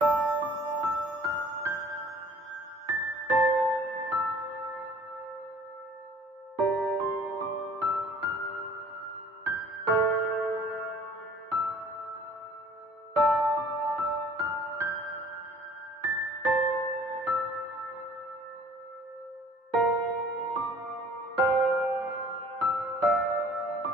you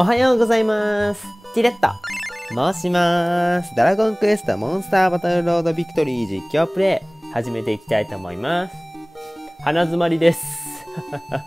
おはようございます。ティレット。申します。ドラゴンクエストモンスターバトルロードビクトリー実況プレイ始めていきたいと思います。鼻詰まりです。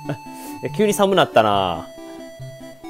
急に寒なったな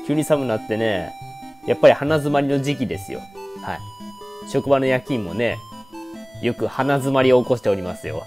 急に寒なってね、やっぱり鼻詰まりの時期ですよ。はい。職場の夜勤もね、よく鼻詰まりを起こしておりますよ。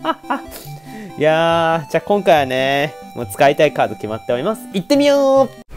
いやー、じゃあ今回はね、もう使いたいカード決まっております。行ってみよう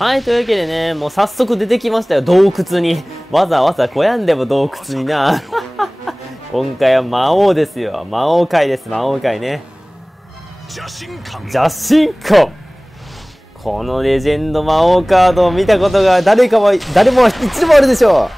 はい、というわけでね、もう早速出てきましたよ、洞窟に。わざわざ小屋んでも洞窟にな。今回は魔王ですよ。魔王界です、魔王界ね。邪神感邪神婚このレジェンド魔王カードを見たことが誰かは、誰も一度もあるでしょ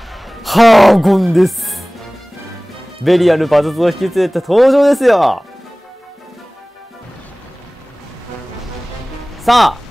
う。ハーゴンです。ベリアル馬術を引き連れて登場ですよ。さあ、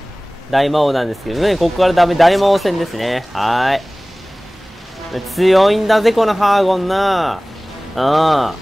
大魔王なんですけどね、ここからダメ大魔王戦ですね。はい。強いんだぜ、このハーゴンな。あ。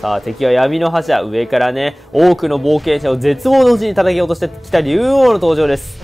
さあ、敵は闇の覇者。上からね、多くの冒険者を絶望のうちに叩き落としてきた竜王の登場です。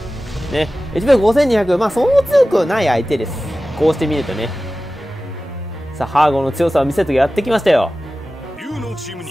ね、HP 5200、まあ、そう強くない相手です。こうして見るとね。さあ、ハーゴンの強さを見せてやってきましたよ。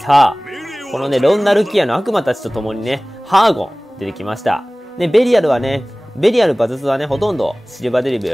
さあこのね、ロンナルキアの悪魔たちと共にね、ハーゴン出てきました。ね、ベリアルはね、ベリアル馬術はね、ほとんどシルバーデリブ、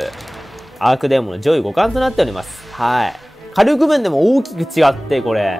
アークデーモンの上位互換となっております。はい。火力面でも大きく違って、これ、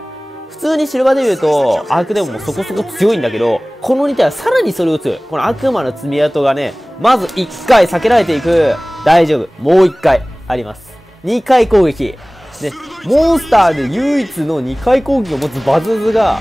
普通にシルバーデビューとアークデーモンもそこそこ強いんだけど、この2体はさらにそれを打つ。この悪魔の爪痕がね、まず1回避けられていく。大丈夫。もう1回あります。2回攻撃。で、モンスターで唯一の2回攻撃を持つバズズが、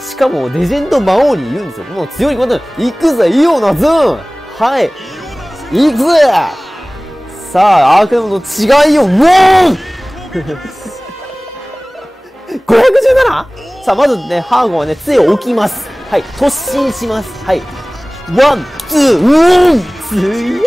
しかもレジェンド魔王にいるんですよ。もう強いこと、行くぜイオナズンはい行くぜさあ、アークデーモンの違いを、うおーン 517! さあ、まずね、ハーゴンはね、杖を置きます。はい、突進します。はい。ワン、ツー、うーん強え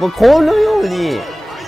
もうこのように、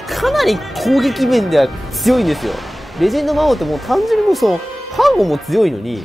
かなり攻撃面では強いんですよ。レジェンド魔王ってもう単純にもうその、ハーゴンも強いのに、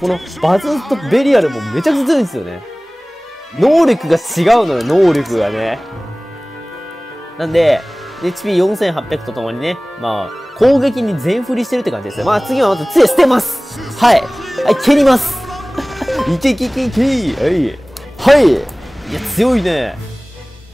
このバズズとベリアルもめちゃくちゃ強いんですよね。能力が違うのよ、能力がね。なんで、HP4800 とともにね、まあ、攻撃に全振りしてるって感じですよ。まあ次はまず杖捨てますはいはい、蹴ります いけいけいけいけはいはいいや、強いね。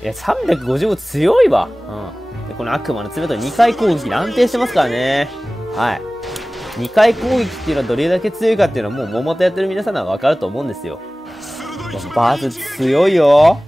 いや、355強いわ。うん。で、この悪魔の爪と2回攻撃で安定してますからね。はい。2回攻撃っていうのはどれだけ強いかっていうのはもう桃とやってる皆さんならわかると思うんですよ。バーズ強いよ。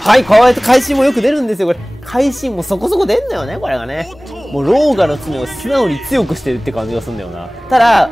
はい、こうやって会心もよく出るんですよ、これ。会心もそこそこ出んだよね、これがね。もう、ローガの爪を素直に強くしてるって感じがするんだよな。ただ、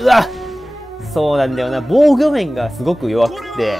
うわそうなんだよな。防御面がすごく弱くて、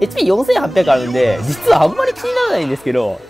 HP4800 あるんで、実はあんまり気にならないんですけど、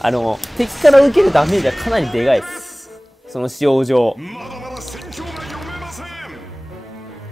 あの、敵から受けるダメージはかなりでかいです。その使用上。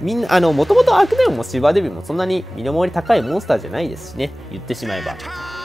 みんな、あの、もともとアークデーモンもシルバーデビューもそんなに身の回り高いモンスターじゃないですしね。言ってしまえば。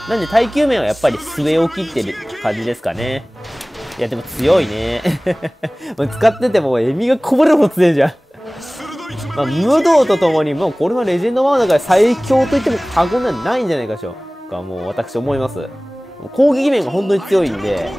なんで耐久面はやっぱり末を切ってる感じですかね。いや、でも強いね。使っててもエミがこぼれるほど強いじゃん。まあ、武道とともに、もうこれはレジェンドワーだから最強と言っても過言ではないんじゃないかしょ。か、もう私思います。攻撃面が本当に強いんで、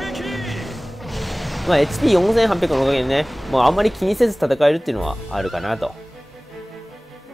まあ、HP4800 のおかげでね、もうあんまり気にせず戦えるっていうのはあるかなと。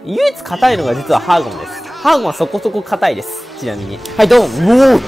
唯一硬いのが実はハーゴンです。ハーゴンはそこそこ硬いです。ちなみに。はい、どうも。うおー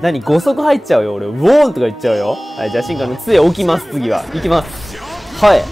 何5速入っちゃうよ俺。ウォーンとか言っちゃうよ。はいじゃあ進化の杖置きます次は。行きます。はい。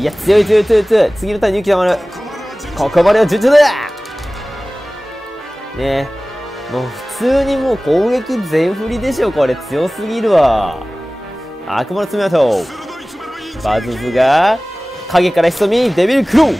いや強い強い強い強い。次のターンに勇気たまる。ここまでは順調だ。ねもう普通にもう攻撃全振りでしょこれ強すぎるわ。悪魔の爪痕。バズズが影から潜みデビルクロー。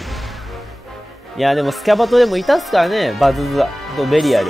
いやでもスキャバトでもいたっすからねバズズとベリアル。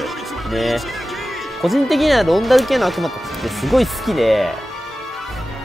ね。個人的にはロンダル系の悪魔たちってすごい好きで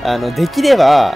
あのできれば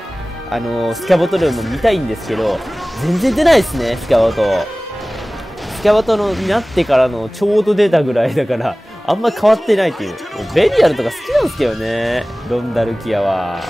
あのスキャバトでも見たいんですけど全然出ないですねスキャバト。スキャバトのになってからのちょうど出たぐらいだからあんま変わってないっていう。ベリアルとか好きなんですけどねロンダルキアは。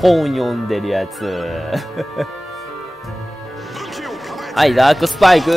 本読んでるやつ。はいダークスパイク。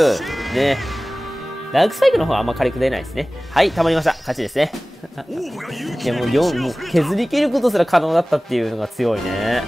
ね。ダークスパイクの方はあんま軽く出ないですね。はいたまりました。勝ちですね。いやもう4もう削り切ることすら可能だったっていうのが強いね。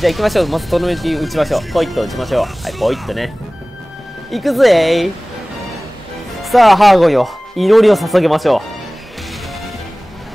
じゃあ行きましょう。まずトノメキ打ちましょう。ポイッと打ちましょう。はいポイッとね。行くぜ。さあハーゴンよ。祈りを捧げましょ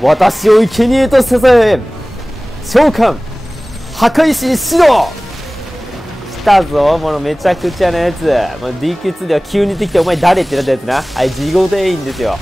う。私を生贄とせざえ。召喚。破壊神指導たぞ。このめちゃくちゃなやつ、ま、DQ2 では急にできてお前誰ってなったやつな。はい地獄でいいんですよ。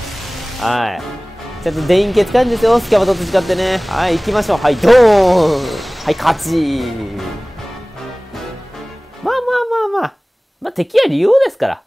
はい。ちゃんと電気使うんですよ。スキャバトと違ってね。はい行きましょう。はいドーン。はい勝ち。まあまあまあまあ。まあ敵は竜王ですから。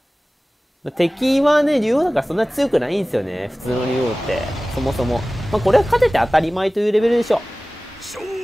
敵はね、竜王だからそんな強くないんですよね。普通の竜王って。そもそも。まあこれは勝てて当たり前というレベルでしょ。う。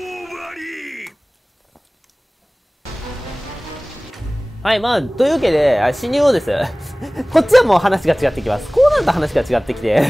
はい、まあ、というわけで、あ新竜王です。こっちはもう話が違ってきます。こうなると話が違ってきて、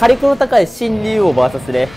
火力の高い新竜王 VS ね、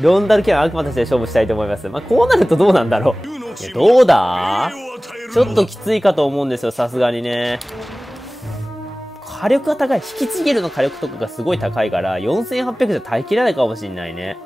ロンダルキャラ悪魔たちで勝負したいと思います。まあ、こうなるとどうなんだろう。いや、どうだ？ちょっときついかと思うんですよ、さすがにね。火力が高い。引きちぎるの火力とかがすごい高いから、4800じゃ耐えきれないかもしんないね。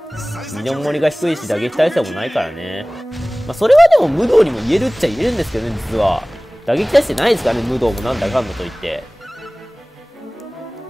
身の盛りが低いし、打撃耐性もないからね。まあ、それはでも無道にも言えるっちゃ言えるんですけどね、実は。打撃耐性ないですからね、無道もなんだかんだと言って。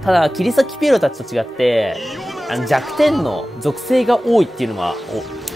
ただ、切り裂きピエロたちと違って、あの弱点の属性が多いっていうのは、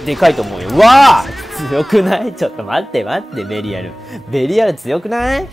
お、でかいと思うよ。うわあ強くない？ちょっと待って待って、ベリアル。ベリアル強くない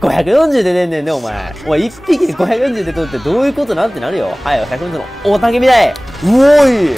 ?540 で出んねんね、お前。お前、一匹で540で取ってどういうことなんてなるよ。はい、140の大竹みたい。うおい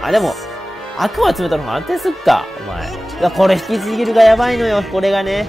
あ、でも、悪魔詰めたの方が安定すっか、お前。いや、これ引きちぎるがやばいのよ、これがね。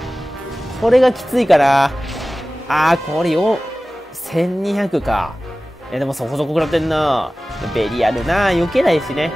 これがきついかな。あー、これよ、1200か。いや、でもそこそこ食らってんな。ベリアルな、避けないしね。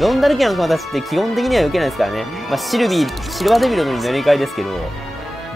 ロンダルキアの私って基本的には避けないですからね。まあ、シルビー、シルバーデビルのに乗り換えですけど、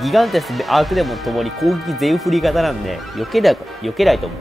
ギガンテス、アークデモンともに攻撃全振り型なんで、避けない、避けないと思う。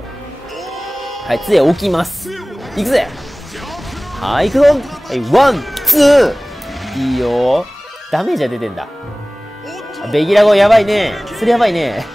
はい、杖置きます。行くぜはい、行くぞはい、ワン、ツーいいよダメージは出てんだ。ベギラゴンやばいね。それやばいね。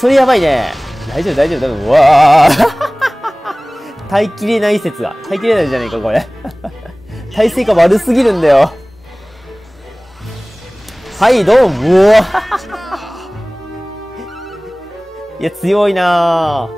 それやばいね。大丈夫、大丈夫、多分。うわー 耐えきれない説が。耐えきれないじゃねえか、これ。耐性が悪すぎるんだよ。はい、どうも。うわいや、強いな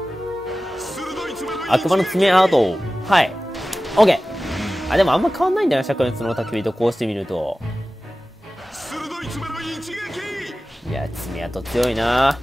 ぁ。悪魔の爪アート。はい。オッケー。あ、でもあんま変わんないんだよな、尺の焚き火とこうしてみると。鋭い爪の一撃いや、爪痕強いな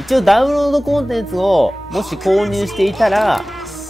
一応ダウンロードコンテンツをもし購入していたら、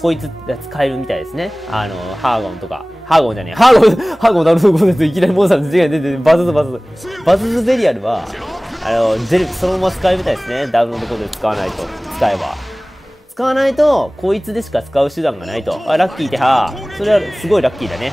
こいつが使えるみたいですね。あの、ハーゴンとか。ハーゴンじゃねえ。ハーゴン、ハーゴンダウンロードコンテンツいきなりモンスターの次が出て、バズズバズズ。バズズベリアルは、あの、ゼル、そのまま使えるみたいですね。ダウンロードコンテンツ使わないと。使えば。使わないと、こいつでしか使う手段がないと。あ、ラッキーっては、それはすごいラッキーだね。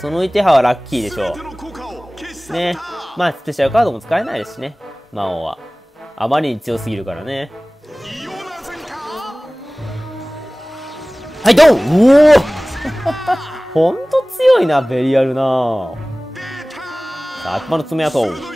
そのいてははラッキーでしょう。ね。まあ、スペシャルカードも使えないですしね。魔王は。あまりに強すぎるからね。はい、ドンうお ほんと強いな、ベリアルなさあ、悪魔の爪痕。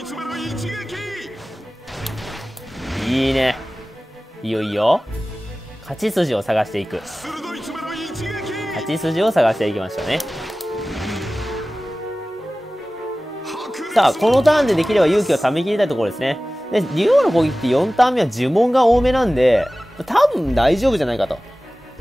いいね。いよいよ。勝ち筋を探していく。勝ち筋を探していきましょうね。さあ、このターンでできれば勇気をため切りたいところですね。で、竜王の攻撃って4ターン目は呪文が多めなんで、多分大丈夫じゃないかと。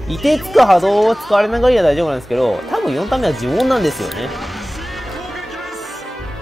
いてつく波動を使われながらは大丈夫なんですけど、多分4ターン目は呪文なんですよね。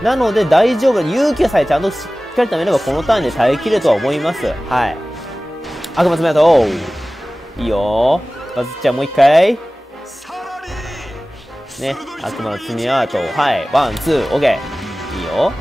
なので大丈夫。勇気さえちゃんとっかり貯めればこのターンで耐えきるとは思います。はい。悪魔爪痕。いいよ。バズズちゃんもう一回。ね。悪魔の爪痕。はい。ワン、ツー、オッケー。いいよ。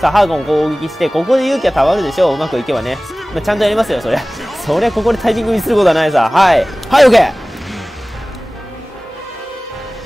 さあ、ハーゴン攻撃して、ここで勇気はたまるでしょう。うまくいけばね。まあ、ちゃんとやりますよ、そりゃ。そりゃここでタイミングにすることはないさ。はい。はい、オッケー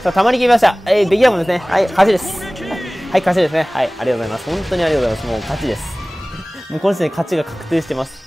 さあ、たまりきりました。えー、ベギアムですね。はい、勝ちです。はい、勝ちですね。はい、ありがとうございます。本当にありがとうございます。もう勝ちです。もうこの時点で勝ちが確定してます。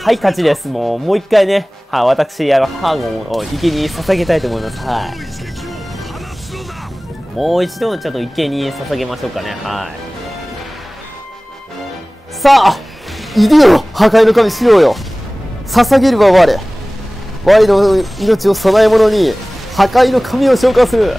はい、勝ちです。もう、もう一回ね、はい、私、あの、ハーゴンを池に捧げたいと思います。はい。もう一度ちょっと池に捧げましょうかね。はい。さあ、いでよ、破壊の神しろよ。捧げるは我。我の命を供え物に、破壊の神を召喚する。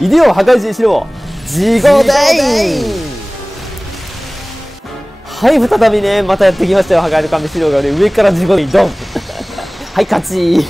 いでよ、破壊神しろ。地獄ではい、再びね、またやってきましたよ、破壊の神しろがね、上から地獄にドン。はい、勝ち。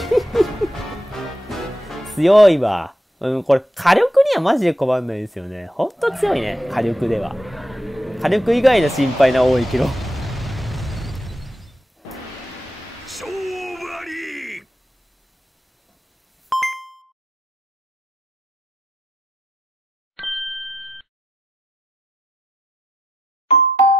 強いわ。うん、これ、火力にはマジで困んないですよね。ほんと強いね、火力では。火力以外の心配な多いけど。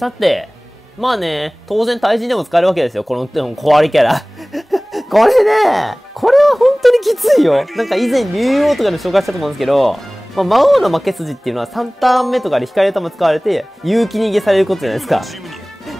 さて、まあね、当然対人でも使えるわけですよ、このでも壊れキャラ。これね、これは本当にきついよ。なんか以前竜王とかで紹介したと思うんですけど、まあ、魔王の負け筋っていうのは3ターン目とかで光る玉使われて、勇気逃げされることじゃないですか。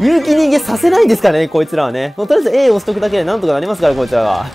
勇気逃げさせないんですからね、こいつらはね。もうとりあえず A を押しとくだけでなんとかなりますから、こいつらは。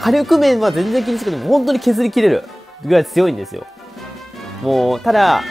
火力面は全然気にしなくても本当に削りきれるぐらい強いんですよ。もう、ただ、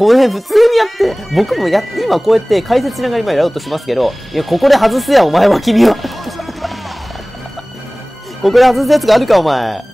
これ普通にやって、僕もやって、今こうやって解説しながら今やろうとしますけど、いや、ここで外すや、お前は、君は。ここで外すやつがあるか、お前。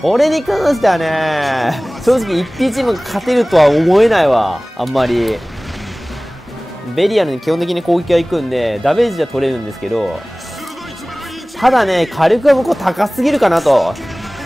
俺に関してはね、正直 1P チームが勝てるとは思えないわ、あんまり。ベリアルに基本的に攻撃が行くんで、ダメージは取れるんですけど、ただね、火力は僕は高すぎるかなと。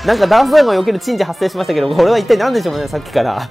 なんかダースドラゴンを避ける鎮守発生しましたけど、これは一体何でしょうね、さっきから。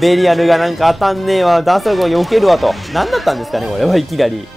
ベリアルがなんか当たんねえわ、ダースドラゴ避けるわと。何だったんですかね、これはいきなり。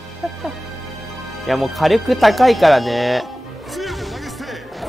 いやもう火力高いからね。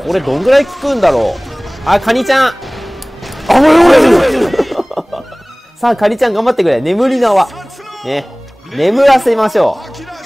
これどんぐらい効くんだろう。あ、カニちゃんあ、もうよさあ、カニちゃん頑張ってくれ。眠りの輪。ね。眠らせましょ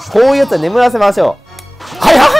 う。こういうやつは眠らせましょう。はいはい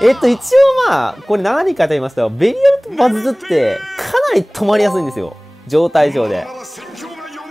えっと、一応まあ、これ何かと言いますと、ベリアルとバズズって、かなり止まりやすいんですよ。状態上で。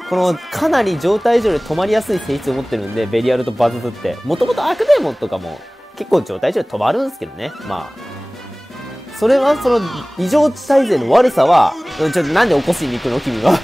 この、かなり状態上で止まりやすい性質を持ってるんで、ベリアルとバズズって。もともとアークデーモンとかも、結構状態上で止まるんですけどね。まあ。それは、その、異常体勢の悪さは、ちょっとなんで起こしに行くの？君は。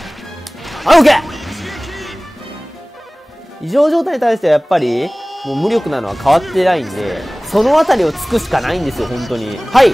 あ、オッケー異常状態に対してはやっぱり、もう無力なのは変わってないんで、そのあたりをつくしかないんですよ、本当に。はい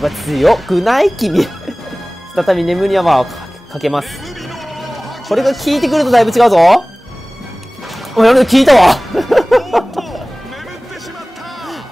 ま強くない君 再び眠り山をかけます。これが効いてくるとだいぶ違うぞおやる効いたわ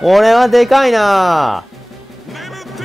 これはでかいな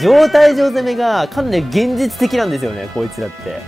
状態上攻めがかなり現実的なんですよね、こいつらって。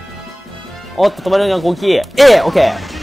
おっと、止まるのが大きい。ええ、オッケー。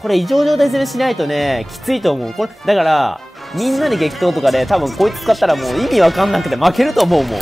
これ異常状態攻めしないとね、きついと思う。これ、だから、みんなで激闘とかで多分こいつ使ったらもう意味わかんなくて負けると思うもん。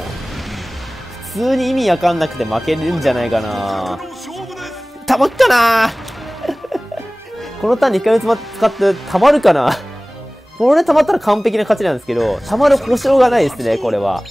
普通に意味わかんなくて負けるんじゃないかなたまっかな このターンに光の使ってたまるかなこれでたまったら完璧な勝ちなんですけど、たまる保証がないですね、これは。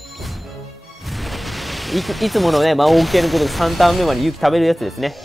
いいつものね、魔王系のことで3ターン目まで勇気食べるやつですね。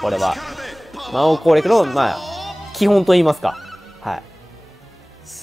これは魔王攻略の、まあ、基本と言いますか。は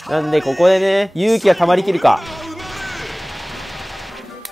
い。なんで、ここでね、勇気が溜まりきるか。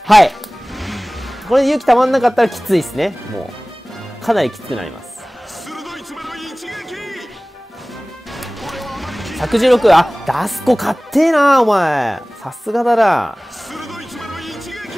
はい。これで勇気溜まんなかったらきついですね。もう、かなりきつくなります。116あダスコ買ってえなお前さすがだな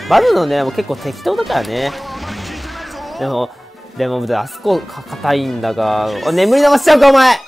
バルのねもう結構適当だからねでもでもダスコか硬いんだが眠り流しちゃうかお前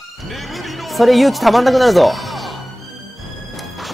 それ勇気たまんなくなるぞ。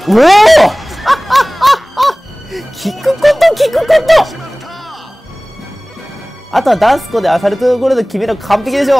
おお 聞くこと聞くこと！あとはダンスコでアサルトゴールド決める完璧でしょう。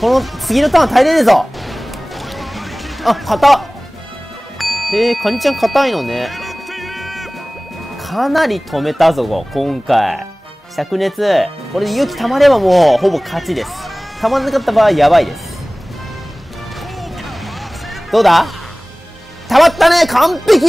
この次のターン大変ねえぞ。あ硬っ。へえカニちゃん硬いのね。かなり止めたぞ今回。灼熱。これで勇気溜まればもうほぼ勝ちです。溜まんなかった場合やばいですどうだ？溜まったね完璧。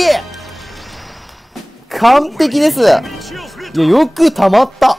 完璧です。いやよく溜まった。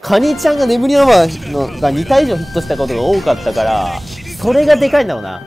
カニちゃんが眠りのまのが2体以上ヒットしたことが多かったからそれがでかいんだろうな。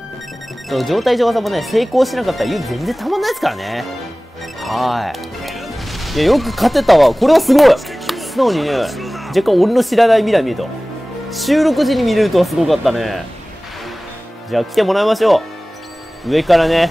そう状態上技もね成功しなかったら全然溜まんないですからね。はい。いやよく勝てたわ。これはすごい。素直にね若干俺の知らない未来見えた収録時に見れるとはすごかったね。じゃあ来てもらいましょう。上からね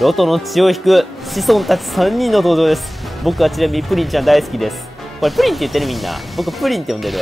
ロトの血を引く子孫たち3人の登場です。僕はちなみにプリンちゃん大好きです。これプリンって言ってるみんな？僕プリンって呼んでる。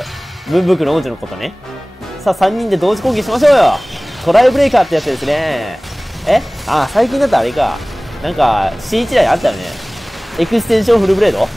文袋王子のことね。さあ3人で同時攻撃しましょうよ。トライブレイカーってやつですね。え？あ最近だったあれか。なんか C1 台あったよね。エクステンションフルブレード？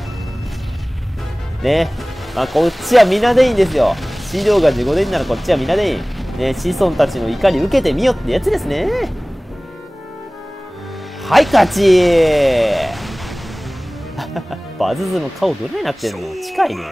ね。まあこっちはみんなでいいんですよ。資料が15年ならこっちはみんなでいいね子孫たちの怒り受けてみようってやつですねはい勝ち バズズの顔どれになってるの？近いね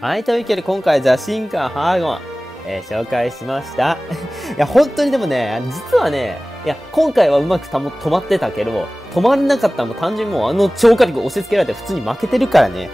はいというわけで今回ザ・シンカーハーゴンえー、紹介しました。いや、本当にでもね、実はね、いや、今回はうまくたも止まってたけど、止まんなかったらも単純にもうあの超火力押し付けられて普通に負けてるからね。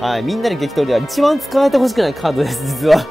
はい、みんなで激闘では一番使われてほしくないカードです、実は。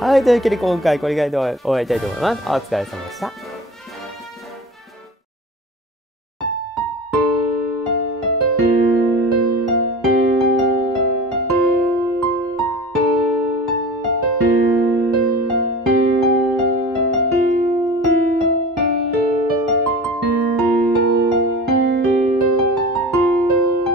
はい、というわけで今回これぐらいで終わりたいと思います。お疲れ様でした。